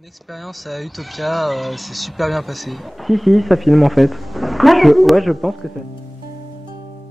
Mon expérience à Utopia, euh, c'est super bien passé. Si, si, ça filme en fait. Je- ouais, je pense que ça.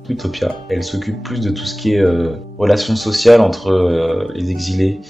Utopia. Elle s'occupe plus de tout ce qui est euh, relations sociales entre euh, les exilés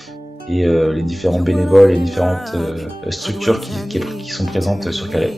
et euh, les différents bénévoles et différentes euh, structures qui, qui- qui sont présentes sur Calais.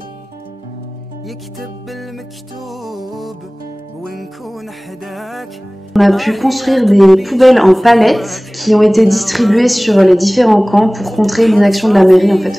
On a pu construire des poubelles en palettes qui ont été distribuées sur les différents camps pour contrer l'inaction de la mairie en fait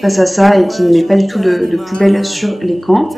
face, à ça et qui ne met pas du tout de, poubelles sur les camps.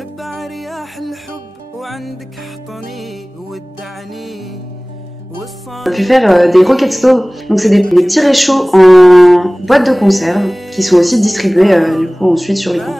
On a pu faire euh, des rocket stoves, donc c'est des, des petits réchauds en boîte de conserve qui sont aussi distribués euh, du coup ensuite sur les camps.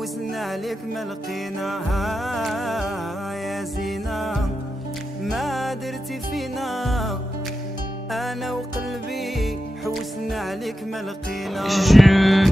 انا وقلبي حوسنا عليك ما لقيناها يا زينة ما درتي فينا انا وقلبي حوسنا عليك ما لقيناها Je,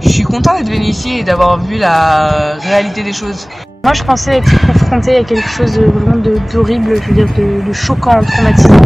je suis content d'être venu ici et d'avoir vu la réalité des choses. Moi, je pensais être confrontée à quelque chose de vraiment de- d'horrible, je veux dire de, de choquant, traumatisant.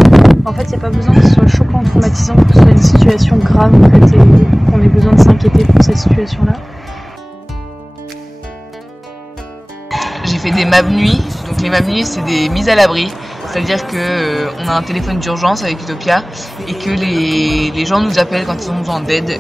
En fait, il n'y a pas besoin que ce soit choquant, traumatisant, que ce soit une situation grave en fait, et qu'on ait besoin de s'inquiéter pour cette situation-là. j'ai fait des MAB nuits. Donc les MAB nuits, c'est des mises à l'abri. C'est-à-dire qu'on euh, on a un téléphone d'urgence avec Utopia et que les, les, gens nous appellent quand ils ont besoin d'aide.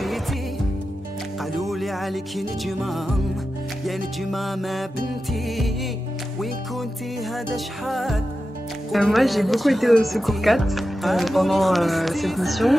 Euh, moi, j'ai beaucoup été au Secours 4 euh, pendant cette mission.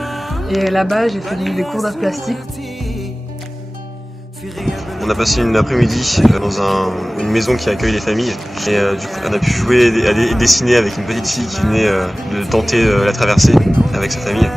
Et là-bas, j'ai fait des cours d'art plastique. On a passé une après-midi euh, dans une maison qui accueille les familles. Et euh, du coup, on a pu jouer à dé dessiner avec une petite fille qui venait euh, de tenter la traversée avec sa famille.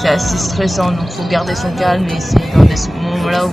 C'est assez stressant, donc il faut garder son calme et c'est dans ce moment-là où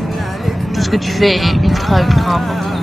tout ce que tu fais est ultra ultra important.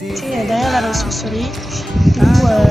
C'est derrière la ressourcerie euh,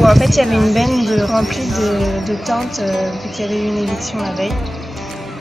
où, en fait il y avait une benne remplie de, de tentes euh, y avait eu une élection la veille.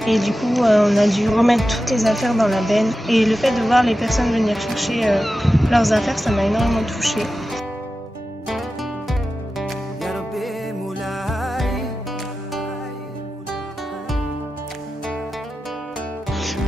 Et du coup, euh, on a dû remettre toutes les affaires dans la benne. Et le fait de voir les personnes venir chercher leurs affaires, ça m'a énormément touchée.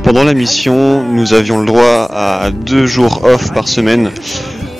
Pendant la mission, nous avions le droit à deux jours off par semaine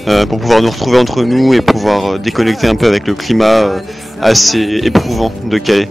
euh, pour pouvoir nous retrouver entre nous et pouvoir euh, déconnecter un peu avec le climat euh, assez éprouvant de Calais.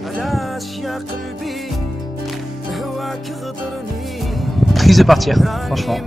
Triste de partir, franchement.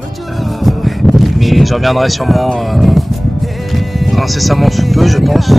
Mais je reviendrai sûrement incessamment sous peu, je pense.